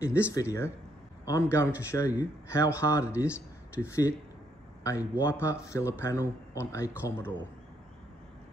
In this video, I'm going to show you how hard it is to fit a wiper filler panel on a Commodore.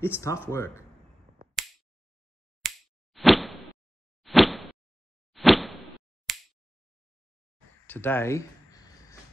It's tough work. Today,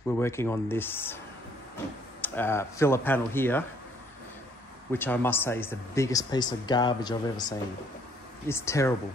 we're working on this uh, filler panel here, which I must say is the biggest piece of garbage I've ever seen. It's terrible.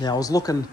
Now I was looking,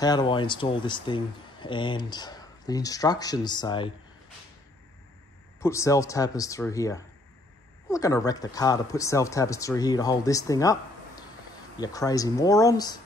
how do I install this thing? And the instructions say, put self-tappers through here. I'm not gonna wreck the car to put self-tappers through here to hold this thing up. You crazy morons.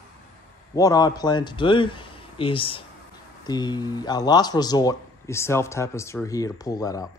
What I plan to do is the uh, last resort is self-tappers through here to pull that up.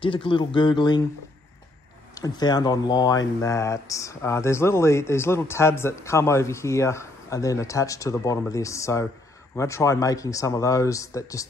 Did a little Googling and found online that uh, there's little there's little tabs that come over here and then attached to the bottom of this. So I'm gonna try making some of those that just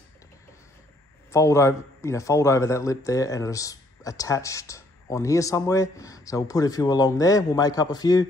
fold over, you know, fold over that lip there and it's attached on here somewhere. So we'll put a few along there. We'll make up a few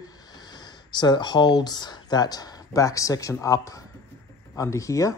so it holds that back section up under here.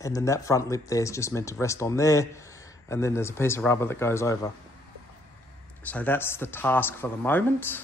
And then that front lip there is just meant to rest on there. And then there's a piece of rubber that goes over. So that's the task for the moment.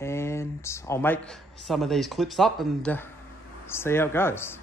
And I'll make some of these clips up and uh, see how it goes.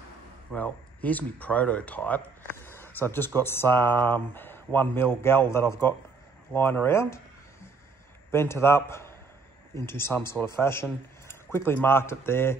Well, here's my prototype. So I've just got some one mil gal that I've got lying around. Bent it up into some sort of fashion. Quickly marked it there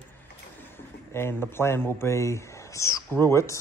and the plan will be screw it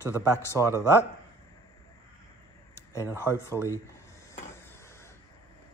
to the back side of that and hopefully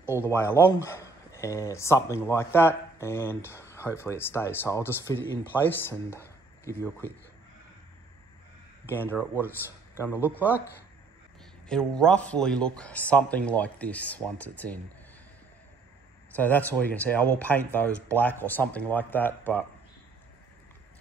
all the way along and something like that and hopefully it stays. So I'll just fit it in place and give you a quick gander at what it's going to look like. It'll roughly look something like this once it's in. So that's all you can see. I will paint those black or something like that but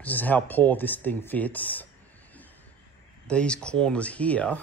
this is how poor this thing fits. These corners here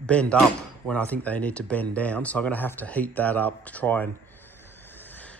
bend up when I think they need to bend down. So I'm going to have to heat that up to try and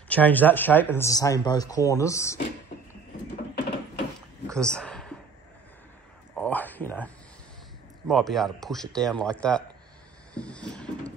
change that shape. And it's the same both corners. Because, oh, you know, might be able to push it down like that.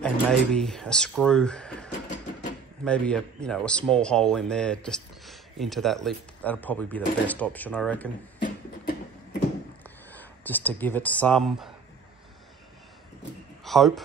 And maybe a screw, maybe a, you know, a small hole in there just into that lip. That'll probably be the best option, I reckon. Just to give it some hope.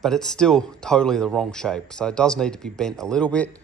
But it's still totally the wrong shape. So it does need to be bent a little bit.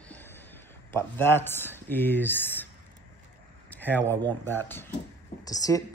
But that is how I want that to sit.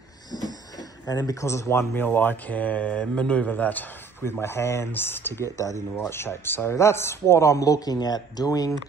And then because it's one mil, I can maneuver that with my hands to get that in the right shape. So that's what I'm looking at doing.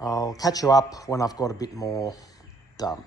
I'll catch you up when I've got a bit more done.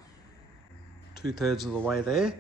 Two thirds of the way there.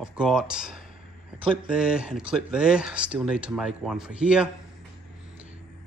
I've got a clip there and a clip there. Still need to make one for here.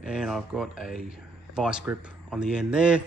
And I've got a vice grip on the end there.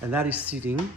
And that is sitting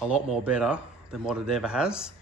a lot more better than what it ever has.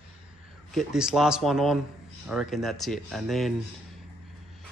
Get this last one on, I reckon that's it. And then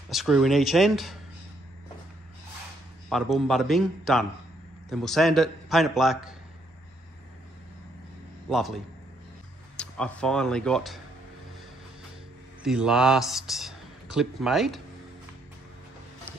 a screw in each end. Bada boom, bada bing, done. Then we'll sand it, paint it black. Lovely. I finally got the last clip made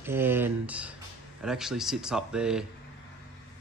and it actually sits up there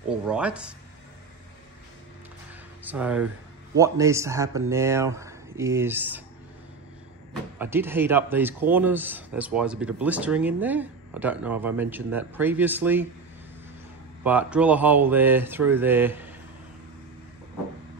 all right. So what needs to happen now is I did heat up these corners. That's why there's a bit of blistering in there. I don't know if I mentioned that previously. But drill a hole there, through there,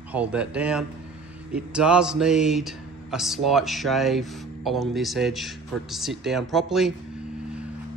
hold that down. It does need a slight shave along this edge for it to sit down properly.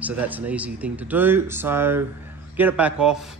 So that's an easy thing to do. So get it back off,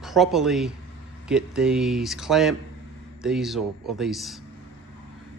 properly get these clamp, these or, or these,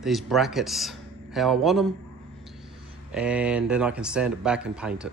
these brackets how I want them. And then I can stand it back and paint it.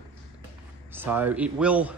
So it will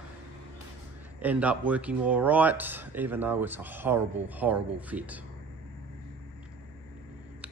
end up working all right, even though it's a horrible, horrible fit.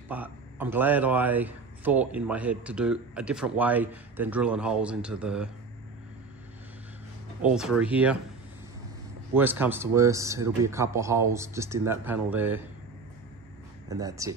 But I'm glad I thought in my head to do a different way than drilling holes into the all through here. Worst comes to worst, it'll be a couple holes just in that panel there and that's it.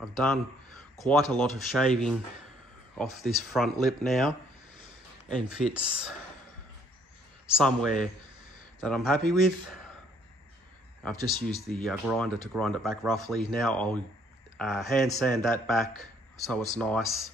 I've done quite a lot of shaving off this front lip now and fits somewhere that I'm happy with. I've just used the uh, grinder to grind it back roughly. Now I'll uh, hand sand that back so it's nice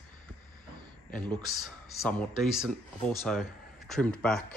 and looks somewhat decent. I've also trimmed back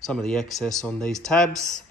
some of the excess on these tabs.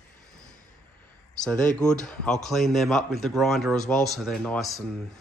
So they're good. I'll clean them up with the grinder as well so they're nice and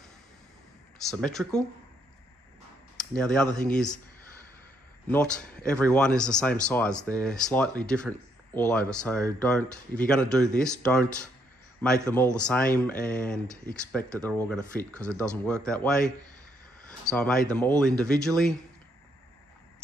symmetrical. Now the other thing is not every one is the same size. They're slightly different all over. So don't, if you're gonna do this, don't make them all the same and expect that they're all gonna fit because it doesn't work that way. So I made them all individually.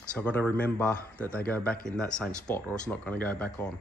So I've got to remember that they go back in that same spot or it's not gonna go back on.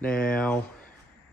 Now,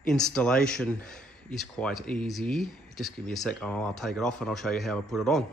installation is quite easy. Just give me a second, I'll take it off and I'll show you how I put it on.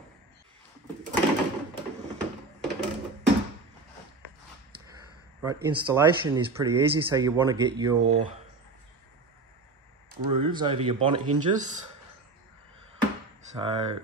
Right, installation is pretty easy. So you want to get your grooves over your bonnet hinges. So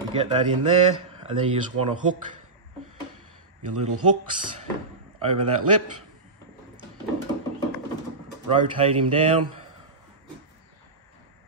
you get that in there and then you just want to hook your little hooks over that lip. Rotate him down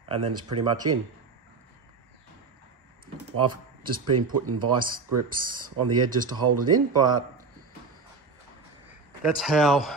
and then it's pretty much in. Well, I've just been putting vice grips on the edges to hold it in, but that's how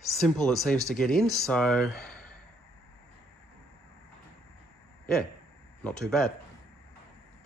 simple it seems to get in. So yeah, not too bad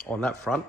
on that front.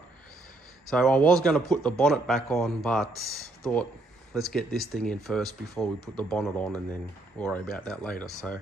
So I was going to put the bonnet back on, but thought let's get this thing in first before we put the bonnet on and then worry about that later. So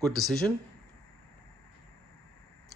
good decision.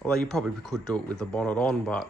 Although you probably could do it with the bonnet on, but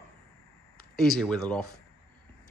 easier with it off.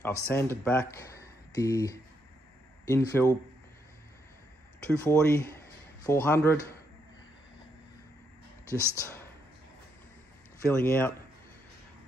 I've sanded back the infill 240, 400. Just filling out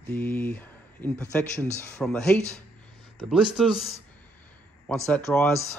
the imperfections from the heat, the blisters. Once that dries,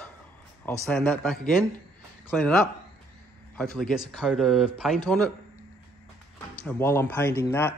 I'll sand that back again, clean it up, hopefully gets a coat of paint on it. And while I'm painting that,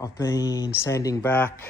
I've been sanding back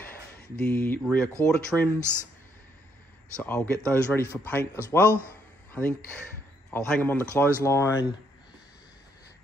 the rear quarter trims. So I'll get those ready for paint as well. I think I'll hang them on the clothesline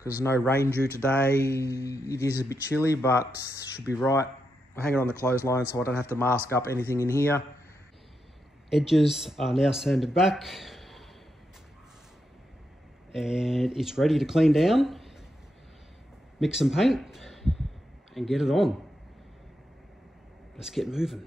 because no rain due today. It is a bit chilly, but should be right. I'll hang it on the clothesline so I don't have to mask up anything in here. Edges are now sanded back and it's ready to clean down, mix some paint and get it on. Let's get moving.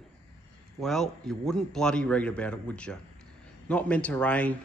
Well, you wouldn't bloody read about it, would you? Not meant to rain,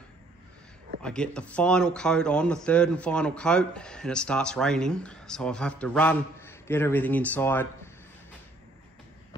I get the final coat on, the third and final coat, and it starts raining. So I have to run, get everything inside,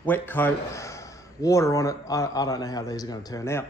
wet coat, water on it. I, I don't know how these are going to turn out.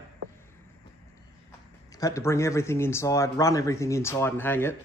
Had to bring everything inside, run everything inside and hang it.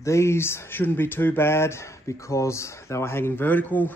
These shouldn't be too bad because they were hanging vertical.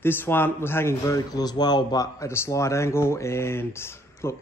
This one was hanging vertical as well, but at a slight angle and look,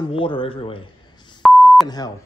fucking water everywhere. Fucking hell.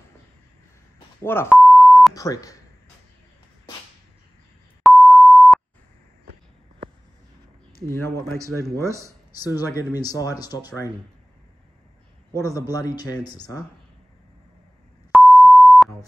What a fucking prick. And you know what makes it even worse? As soon as I get them inside, it stops raining. What are the bloody chances, huh? Hell,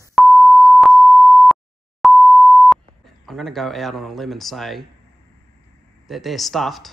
I'm going to go out on a limb and say that they're stuffed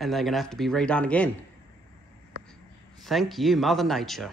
and they're going to have to be redone again. Thank you, Mother Nature.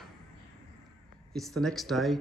It's the next day.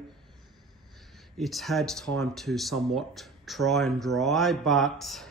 It's had time to somewhat try and dry, but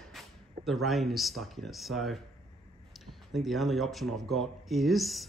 the rain is stuck in it. So I think the only option I've got is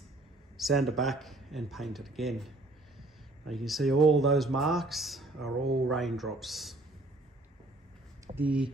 sand it back and paint it again. Now you can see all those marks are all raindrops. The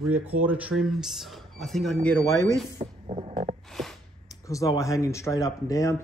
rear quarter trims, I think I can get away with because they were hanging straight up and down.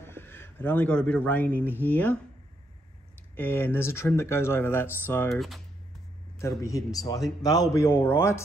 It only got a bit of rain in here and there's a trim that goes over that so that'll be hidden. So I think they'll be all right.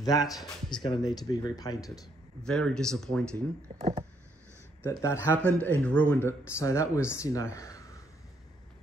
That is going to need to be repainted. very disappointing that that happened and ruined it. So that was, you know,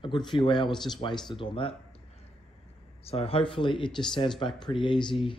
a good few hours just wasted on that. So hopefully it just sands back pretty easy.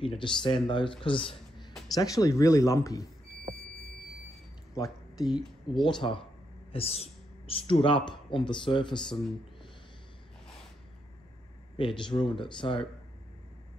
You know, just sand those because it's actually really lumpy. Like the water has stood up on the surface and yeah, just ruined it. So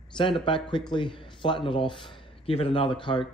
sand it back quickly, flatten it off, give it another coat,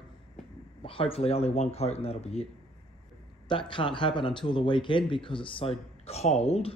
hopefully only one coat and that'll be it. That can't happen until the weekend because it's so cold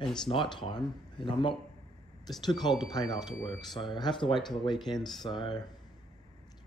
and it's night time and I'm not, it's too cold to paint after work. So I have to wait till the weekend. So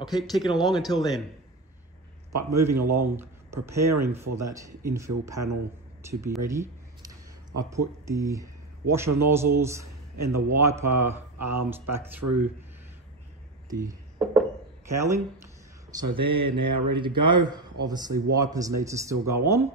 I'll keep ticking along until then. But moving along, preparing for that infill panel to be ready, I put the washer nozzles and the wiper arms back through the cowling. So they're now ready to go. Obviously wipers need to still go on,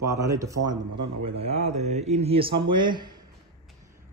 but I need to find them. I don't know where they are. They're in here somewhere.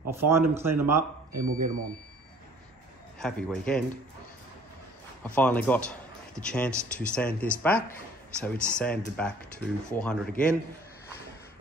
I'll find them, clean them up, and we'll get them on. Happy weekend. I finally got the chance to sand this back. So it's sanded back to 400 again.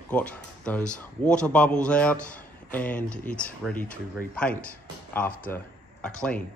Got those water bubbles out and it's ready to repaint after a clean.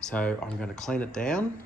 So I'm going to clean it down.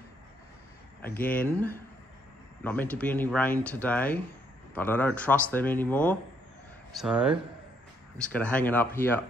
Again, not meant to be any rain today, but I don't trust them anymore. So I'm just going to hang it up here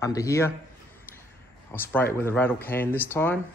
under here. I'll spray it with a rattle can this time.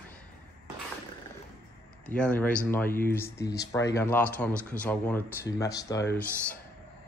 The only reason I used the spray gun last time was because I wanted to match those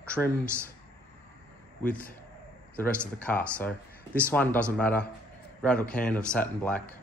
trims with the rest of the car. So this one doesn't matter. Rattle can of satin black,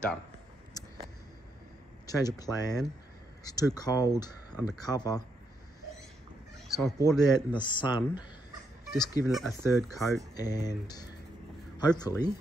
done. Change of plan. It's too cold under cover. So I've brought it out in the sun, just giving it a third coat and hopefully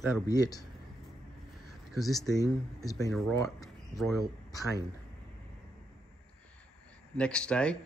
that'll be it. Because this thing has been a right royal pain. Next day,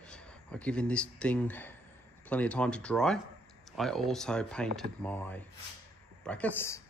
I've given this thing plenty of time to dry. I also painted my brackets.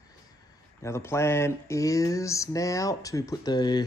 Now the plan is now to put the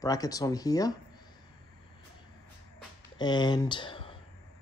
brackets on here. And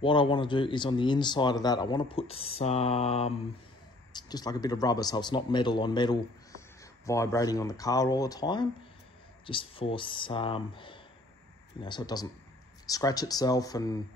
what I want to do is on the inside of that, I want to put some, just like a bit of rubber so it's not metal on metal vibrating on the car all the time. Just for some, you know, so it doesn't scratch itself and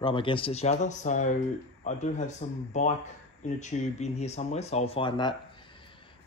rub against each other. So I do have some bike inner tube in here somewhere, so I'll find that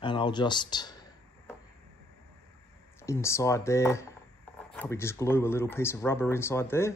and I'll just inside there, probably just glue a little piece of rubber inside there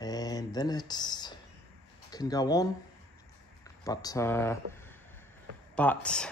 and then it can go on. But, uh, but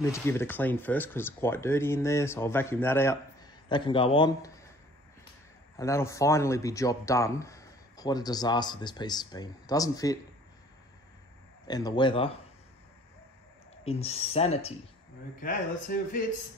Need to give it a clean first because it's quite dirty in there. So I'll vacuum that out. That can go on and that'll finally be job done. What a disaster this piece has been. Doesn't fit. And the weather. Insanity. Okay, let's see if it fits.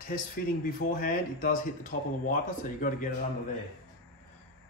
Test fitting beforehand. It does hit the top of the wiper, so you've got to get it under there.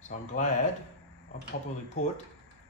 So I'm glad I properly put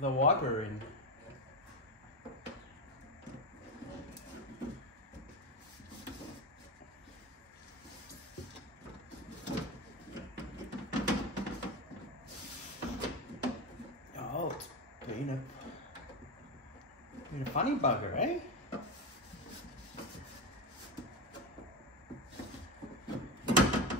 the wiper in.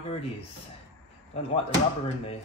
Bugger it is. Don't like the rubber in there.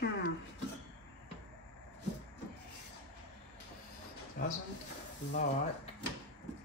Hmm. Doesn't like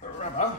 rubber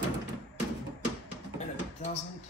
and it doesn't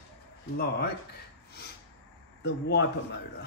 like the wiper motor,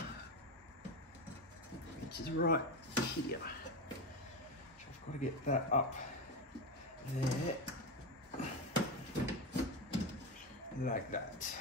which is right here. To get that up there, like that.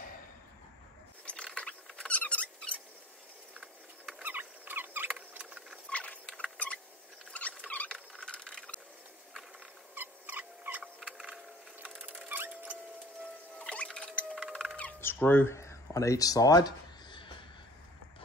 screw on each side.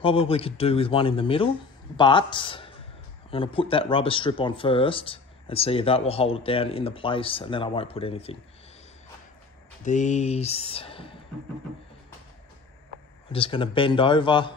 Probably could do with one in the middle, but I'm gonna put that rubber strip on first and see if that will hold it down in the place and then I won't put anything. These, I'm just gonna bend over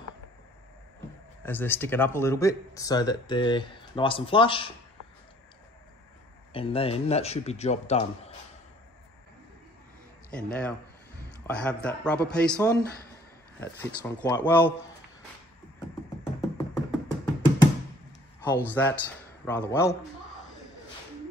as they're sticking up a little bit so that they're nice and flush. And then that should be job done. And now I have that rubber piece on. That fits on quite well. Holds that rather well.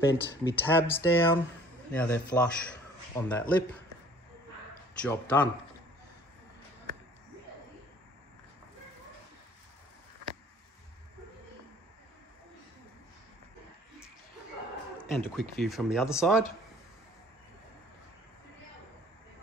Bent my tabs down. Now they're flush on that lip. Job done. And a quick view from the other side.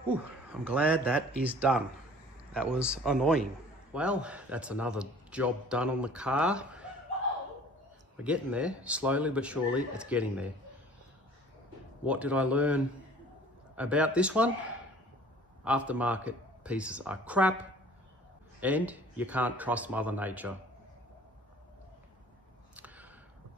Ooh, I'm glad that is done. That was annoying. Well, that's another job done on the car. We're getting there, slowly but surely, it's getting there. What did I learn about this one? Aftermarket pieces are crap and you can't trust Mother Nature.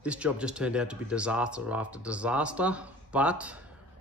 This job just turned out to be disaster after disaster, but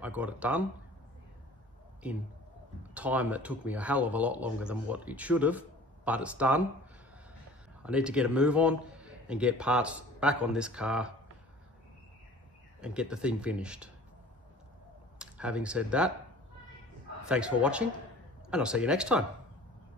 I got it done in time that took me a hell of a lot longer than what it should have, but it's done. I need to get a move on and get parts back on this car and get the thing finished. Having said that, thanks for watching and I'll see you next time.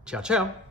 Ciao, ciao.